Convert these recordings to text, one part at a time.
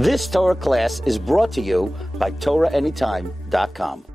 This Torah class is brought to you by TorahAnytime.com.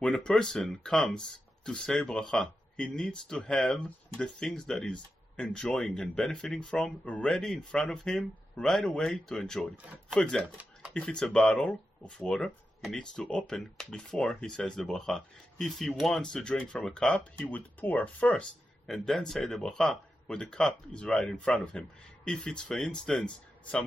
When a person comes to say bracha, he needs to have the things that he's enjoying and benefiting from ready in front of him right away to enjoy. For example, if it's a bottle of water, he needs to open before he says the bracha. If he wants to drink from a cup, he would pour first and then say the bracha when the cup is right in front of him. If it's, for instance, some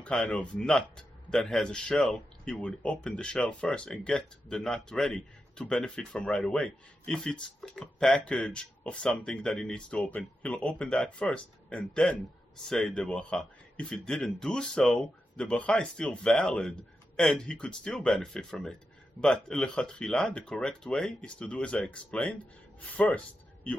kind of nut that has a shell, he would open the shell first and get the nut ready to benefit from right away. If it's a package of something that he needs to open, he'll open that first and then say the bracha. If he didn't do so, the bracha is still valid and he could still benefit from it. But lechatchila, the correct way is to do as I explained. First, you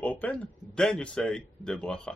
open, then you say the bracha.